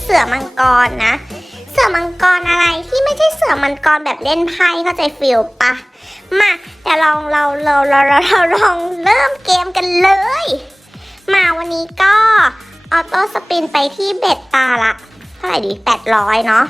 เสือมังกรนะ เสือมังกรอะไรที่ไม่ใช่เสือมังกรแบบเล่นไพ่เข้าใจฟิลปะมาแต่ลองเราเราเราเราเราลองเริ่มเกมกันเลย มาวันนี้ก็ออโต้สปินไปที่เบ็ดตาละเท่าไหร่ดีแปดร้อยเนาะ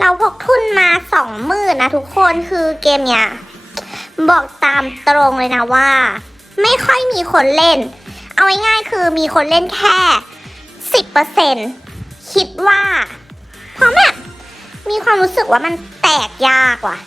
เราพกทุนมาสองหมื่นนะทุกคนคือเกมเนี้ยบอกตามตรงเลยนะว่า ไม่ค่อยมีคนเล่น เอาง่ายๆคือมีคนเล่นแค่สิบเปอร์เซ็นต คิดว่า เพราะแบบมีความรู้สึกว่ามันแตกยากว่ะ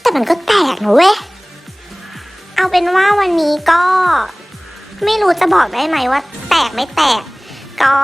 แต่มันก็แตกนะเว้ย เอาเป็นว่าวันนี้ก็ ไม่รู้จะบอกได้ไหมว่า แตกไม่แตก ก็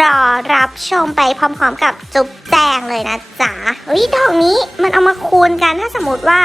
รอรับชมไปพร้อมๆกับจุ๊บแจงเลยนะจ๊ะเฮ้ยดอกนี้มันเอามาคูณกันถ้าสมมติว่า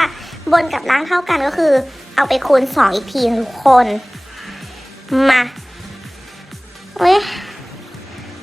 บนกับล่างเท่ากันก็คือ เอาไปคูณสองอีกทีทุกคน มา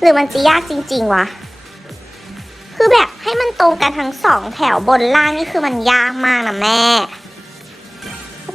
รือมันจะยากจริง ๆ วะ คือแบบให้มันตรงกันทั้งสองแถวบนล่างนี่คือมันยากมากนะแม่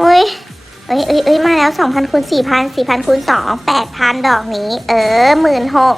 อุ้ยเอ้ยเอ้ยเอ้ยมาแล้วสองพันคูณสี่พันสี่พันคูณสองแปดพันดอกนี้ เออหมื่นหก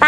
ไป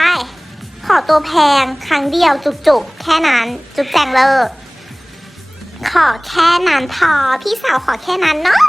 ขอตัวแพงครั้งเดียวจุกๆ แค่นั้น จุกแจงเลิกขอแค่นั้นพอ พี่สาวขอแค่นั้นเนาะ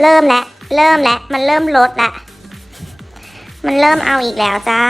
เริ่มแล้วเริ่มแล้วมันเริ่มลดละมันเริ่มเอาอีกแล้วจ้า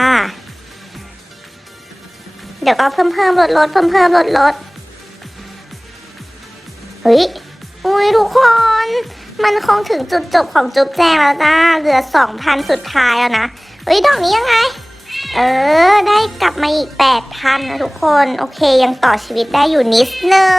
เดี๋ยวก็เพิ่มเพิ่มลดลดเพิ่มเพิ่มลดลดเฮ้ยอุ้ยทุกคน มันคงถึงจุดจบของจุ๊บแจงแล้วจ้า เหลือสองพันสุดท้ายแล้วนะเฮ้ยดอกนี้ยังไง เออ ได้กลับมาอีกแปดพันนะทุกคน โอเคยังต่อชีวิตได้อยู่นิดนึง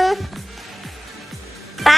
ไป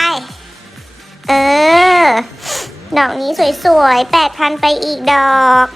เออ ดอกนี้สวยๆแปดพันไปอีกดอก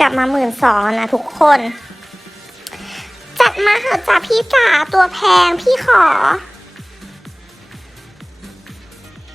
กลับมาหมื่นสองนะทุกคน จัดมาเถอะจ้าพี่จ๋าตัวแพงพี่ขอ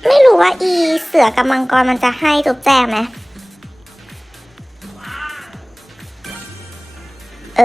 ไม่รู้ว่าอีเสือกับมังกรมันจะให้จุ๊บแจมไหมเอ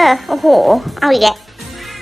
อ โอ้โห เอาอีกแก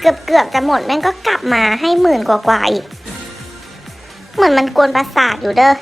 เกือบเกือบจะหมดแม่งก็กลับมาให้หมื่นกว่าๆอีก เหมือนมันกวนประสาทอยู่เด้อ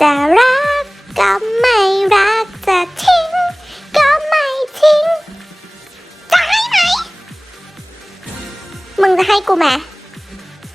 จะรักก็ไม่รักจะทิ้งก็ไม่ทิ้ง จะให้ไหม มึงจะให้กูไหม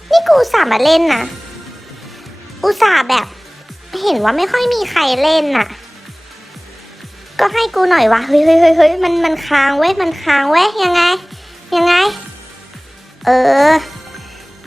นี่กูอุตส่าห์มาเล่นนะ อุตส่าห์แบบ เห็นว่าไม่ค่อยมีใครเล่นน่ะ ก็ให้กูหน่อยวะ เฮ้ยเฮ้ยเฮ้ยเฮ้ยมันมันค้างเว้ย มันค้างเว้ย ยังไง ยังไง เออ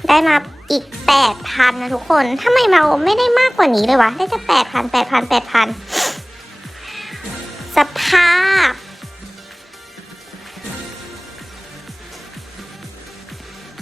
ได้มา อีกแปดพันนะทุกคนทำไมเราไม่ได้มากกว่านี้เลยวะ ได้แปดพันแปดพันแปดพันสภาพ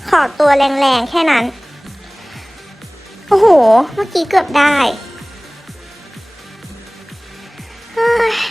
ขอตัวแรงๆ แค่นั้น โอ้โห เมื่อกี้เกือบได้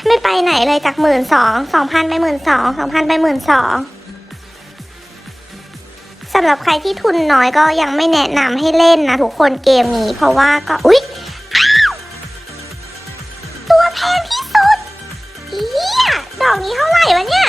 ไม่ไปไหนเลยจากหมื่นสองสองพันไปหมื่นสองสองพันไปหมื่นสอง สำหรับใครที่ทุนน้อยก็ยังไม่แนะนำให้เล่นนะทุกคนเกมนี้ เพราะว่าก็อุ๊ยตัวแพงที่สุดเฮียดอกนี้เท่าไหร่วะเนี่ย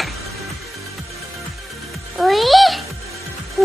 อุ๊ยโห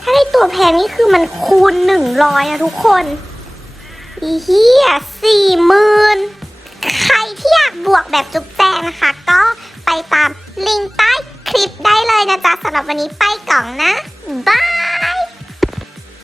ถ้าได้ตัวแพงนี่คือมันคูณหนึ่งร้อยนะทุกคนอีเฮียสี่หมื่นใครที่อยากบวกแบบจุ๊บแจงนะคะก็